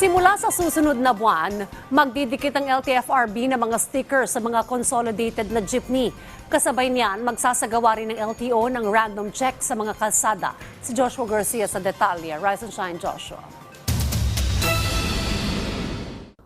Simula sa susunod na buwan, magdidikit ang LTFRB ng mga sticker sa mga consolidated na jeepney. Kasabay niyan, magsasagawa rin ng LTO ng random check sa mga kalsada. Si Joshua Garcia sa detalye. Rise and shine, Joshua.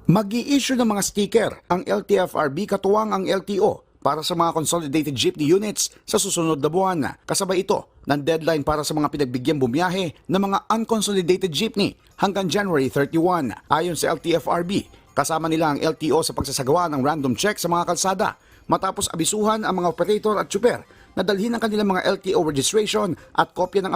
mag issue ng mga sticker ang LTFRB katuwang ang LTO para sa mga consolidated jeepney units sa susunod na buwan. Kasabay ito ng deadline para sa mga pinagbigyan bumiyahe ng mga unconsolidated jeepney hanggang January 31. Ayon sa LTFRB, kasama nila ang LTO sa pagsasagawa ng random check sa mga kalsada matapos abisuhan ang mga operator at tsuper na dalhin ang kanilang mga LTO registration at kopya ng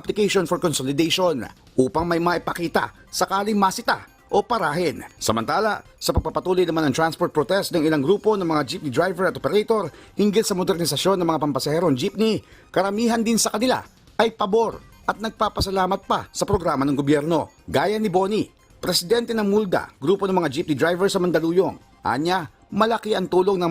application for consolidation upang may maipakita sakaling masita o parahin. Samantala, sa pagpapatuloy naman ng transport protest ng ilang grupo ng mga jeepney driver at operator hinggil sa modernisasyon ng mga pampasaherong jeepney, karamihan din sa kanila ay pabor at nagpapasalamat pa sa programa ng gobyerno. Gaya ni Bonnie, presidente ng MULDA, grupo ng mga jeepney driver sa Mandaluyong. Anya, malaki ang tulong ng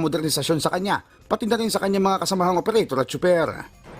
modernisasyon sa kanya, pati na rin sa kanyang mga kasamahang operator at tsuper.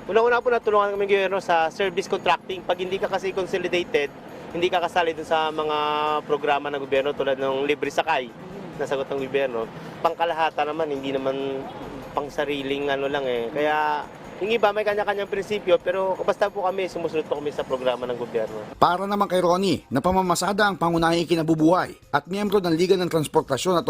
Una-una po natulungan ng gobyerno sa service contracting. Pag hindi ka kasi consolidated, hindi ka kasali dun sa mga programa ng gobyerno tulad ng libre sakay na sagot ng gobyerno. Pangkalahata naman, hindi naman pang sariling ano lang eh. Kaya yung iba may kanya-kanyang prinsipyo pero basta po kami, sumusunod po kami sa programa ng gobyerno. Para naman kay Ronnie, na pamamasada ang pangunahing kinabubuhay at miyembro ng Liga ng Transportasyon at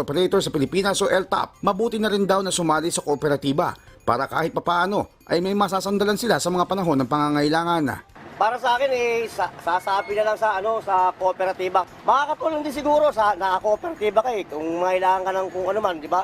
Operator sa Pilipinas o LTAP, mabuti na rin daw na sumali sa kooperatiba para kahit papaano ay may masasandalan sila sa mga panahon ng pangangailangan. Para sa akin eh sa, sasapi na lang sa ano sa kooperatiba. Makakatulong din siguro sa nakakooperatiba ka eh kung mailangan ka ng kung ano man, di ba?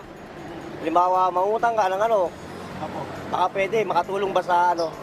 Halimbawa, mangutang ka ng ano. Baka pwede, makatulong ba sa ano?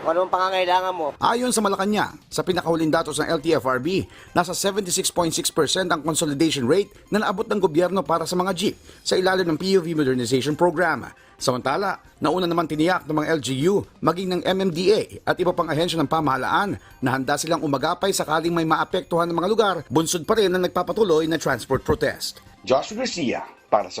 Kung anong pangangailangan mo. Ayon sa Malacanang, sa pinakahuling datos ng LTFRB, nasa 76.6% ang consolidation rate na naabot ng gobyerno para sa mga jeep sa ilalim ng PUV Modernization Program. Samantala, nauna naman tiniyak ng mga LGU, maging ng MMDA at iba pang ahensya ng pamahalaan na handa silang umagapay sakaling may maapektuhan ng mga lugar, bunsod pa rin ang nagpapatuloy na transport protest. Joshua Garcia para sa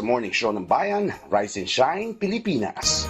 Morning Show ng Bayan, Rise and Shine, Pilipinas.